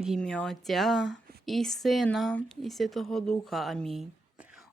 В ім'я Отця і Сина, і Святого Духа. Амінь.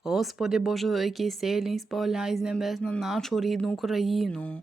Господи Боже, великий сильний, сповляй з небес на нашу рідну Україну,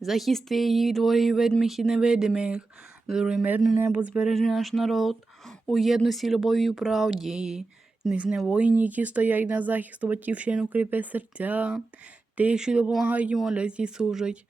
захисти її від ворогів видимих і невидимих, даруй мирне небо, збережи наш народ, у єдності, любові і правді, Низне воїні, які стоять на захист батьківщини, укріпи серця, тих, що допомагають і моляться і служать,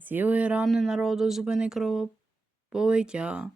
цілий рани народу зупини кровополиття.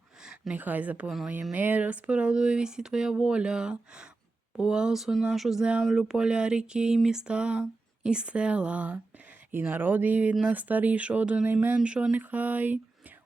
Нехай заповнує мир, справедливість і твоя воля. Благослови нашу землю, поля, ріки і міста, і села, і народи від найстарішого до найменшого нехай.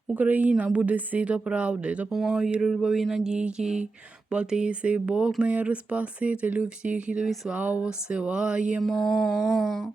Україна буде світло правди, допомога віри, любові надії, бо ти єси Бог мир, Спасителю всіх, і тобі славу силаємо.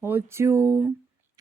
Отцю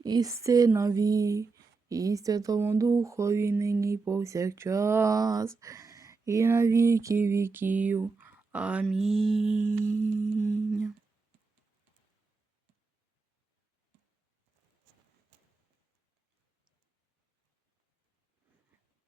і Синові, і Святому Духові нині повсякчас, і на віки віків. Амінь.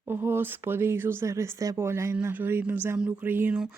О Господи Ісусе Христе, поглянь нашу рідну землю Україну,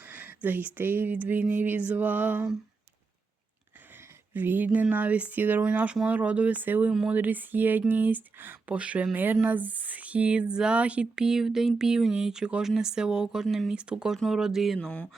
захисти від війни, від зла, від ненависті, даруй нашому народу силу, і мудрість, єдність, пошли мир на схід, захід, південь, північ, і кожне село, кожне місто, кожну родину.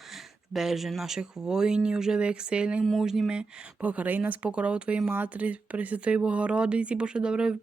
Збережи наших воїнів, живих, сильних, мужніми, покрий нас покрову Твоїй Матері, Пресвятої Богородиці, Боже добре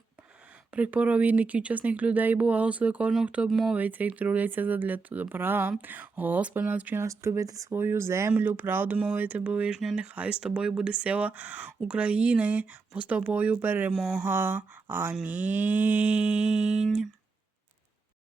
припоровідників, чесних людей, благослови кожного, хто мовиться і трудиться задля добра. Господи, навчи нас любити свою землю, правду мовити ближнє, нехай з тобою буде сила України, бо з тобою перемога. Амінь.